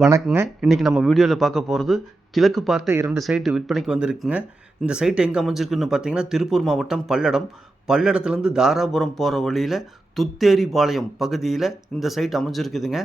வணக்கங்க. இன்றைக்கி நம்ம வீடியோவில் பார்க்க போகிறது கிழக்கு பார்த்த இரண்டு சைட்டு விற்பனைக்கு வந்திருக்குங்க. இந்த சைட்டு எங்கே அமைஞ்சிருக்குன்னு பார்த்தீங்கன்னா திருப்பூர் மாவட்டம் பல்லடம். பல்லடத்துலேருந்து தாராபுரம் போகிற வழியில் துத்தேரி பாளையம் பகுதியில் இந்த சைட் அமைஞ்சிருக்குதுங்க.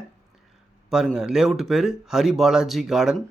பாருங்கள் லேஅவுட் பேர் Hari Balaji garden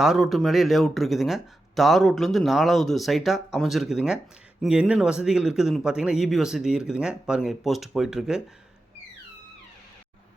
tar road மேலேயே லேஅவுட் இருக்குதுங்க. தார் ரோட்லேருந்து நாலாவது சைட்டாக அமைஞ்சிருக்குதுங்க. இங்கே என்னென்ன வசதிகள் இருக்குதுன்னு பார்த்தீங்கன்னா இபி வசதி இருக்குதுங்க. பாருங்கள் போஸ்ட் போயிட்டுருக்கு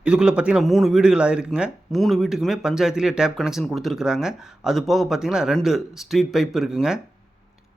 இதுக்குள்ளே பார்த்தீங்கன்னா மூணு வீடுகள் ஆயிருக்குங்க. மூணு வீட்டுக்குமே பஞ்சாயத்துலேயே டேப் கனெக்ஷன் கொடுத்துருக்குறாங்க. அது போக பார்த்தீங்கன்னா ரெண்டு ஸ்ட்ரீட் பைப் இருக்குங்க.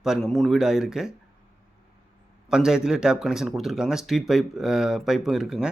பாருங்கள் மூணு வீடு ஆயிருக்கு. பஞ்சாயத்துலேயே டேப் கனெக்ஷன் கொடுத்துருக்காங்க. ஸ்ட்ரீட் பைப் பைப்பும் இருக்குங்க.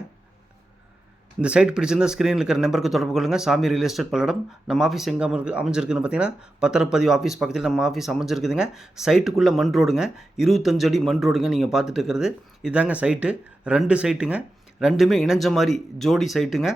இந்த சைட் பிடிச்சிருந்தா ஸ்க்ரீனில் இருக்கிற நம்பருக்கு தொடர்பு கொள்ளுங்கள் சாமி ரியல் எஸ்டேட் பல்லடம். நம்ம ஆஃபீஸ் எங்கே அமர்க்கு அமைஞ்சிருக்குன்னு பார்த்தீங்கன்னா பத்திரப்பதிவு ஆஃபீஸ் பக்கத்தில் நம்ம ஆஃபீஸ் அமைஞ்சிருக்குதுங்க. சைட்டுக்குள்ளே மண் ரோடுங்க இருபத்தஞ்சு அடி மண் ரோடுங்க நீங்கள் பார்த்துட்டு இருக்கிறது. இதாங்க சைட்டு ரெண்டு சைட்டுங்க ரெண்டுமே இணைஞ்ச மாதிரி ஜோடி சைட்டுங்க.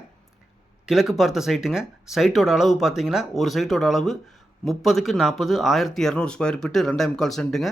கிழக்கு பார்த்த சைட்டுங்க. சைட்டோட அளவு பார்த்தீங்கன்னா ஒரு சைட்டோட அளவு முப்பதுக்கு நாற்பது ஆயிரத்தி இரநூறு ஸ்கொயர் ஃபீட்டு ரெண்டாயிரம் முக்கால் சென்ட்டுங்க.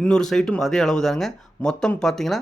இன்னொரு சைட்டும் அதே அளவு தாங்க மொத்தம் பார்த்தீங்கன்னா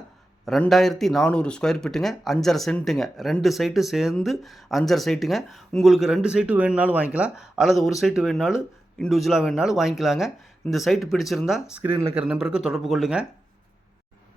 ரெண்டாயிரத்தி நானூறு ஸ்கொயர் ஃபீட்டுங்க அஞ்சரை சென்ட்டுங்க. ரெண்டு சைட்டு சேர்ந்து அஞ்சரை சைட்டுங்க. உங்களுக்கு ரெண்டு சைட்டு வேணுனாலும் வாங்கிக்கலாம். அல்லது ஒரு சைட்டு வேணுனாலும் இண்டிவிஜுவலாக வேணுனாலும் வாங்கிக்கலாங்க. இந்த சைட்டு பிடிச்சிருந்தா ஸ்க்ரீனில் இருக்கிற நம்பருக்கு தொடர்பு கொள்ளுங்கள்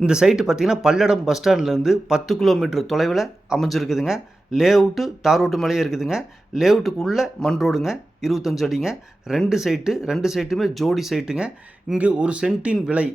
இந்த சைட்டு பார்த்திங்கன்னா பல்லடம் பஸ் ஸ்டாண்ட்லேருந்து பத்து கிலோமீட்டர் தொலைவில் அமைஞ்சிருக்குதுங்க. லேஅவுட்டு தார் ரோட்டு மேலேயே இருக்குதுங்க. லேஅவுட்டுக்குள்ளே மண் ரோடுங்க இருபத்தஞ்சு அடிங்க. ரெண்டு சைட்டு ரெண்டு சைட்டுமே ஜோடி சைட்டுங்க. இங்கே ஒரு சென்ட்டின் விலை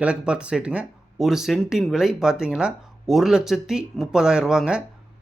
கிழக்கு பார்த்த சைட்டுங்க. ஒரு சென்ட்டின் விலை பார்த்தீங்கன்னா ஒரு லட்சத்தி முப்பதாயிரம் ரூபாங்க.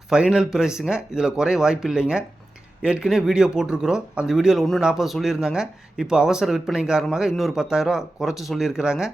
ஃபைனல் ப்ரைஸுங்க. இதில் குறைய வாய்ப்பு இல்லைங்க. ஏற்கனவே வீடியோ போட்டிருக்கிறோம். அந்த வீடியோவில் ஒன்று நாற்பது சொல்லியிருந்தாங்க. இப்போ அவசர விற்பனை காரணமாக இன்னொரு பத்தாயிரரூவா குறைச்சி சொல்லியிருக்கிறாங்க.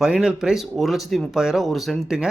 ஃபைனல் ப்ரைஸ் ஒரு லட்சத்தி முப்பதாயிரம் ஒரு சென்ட்டுங்க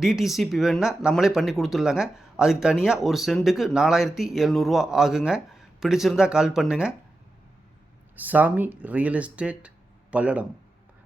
டிடிசிபி வேணுன்னா நம்மளே பண்ணி கொடுத்துடலாங்க. அதுக்கு தனியாக ஒரு சென்ட்டுக்கு நாலாயிரத்தி எழுநூறுவா ஆகுங்க. பிடிச்சிருந்தா கால் பண்ணுங்கள் சாமி ரியல் எஸ்டேட் பல்லடம்.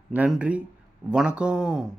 நன்றி. வணக்கம்.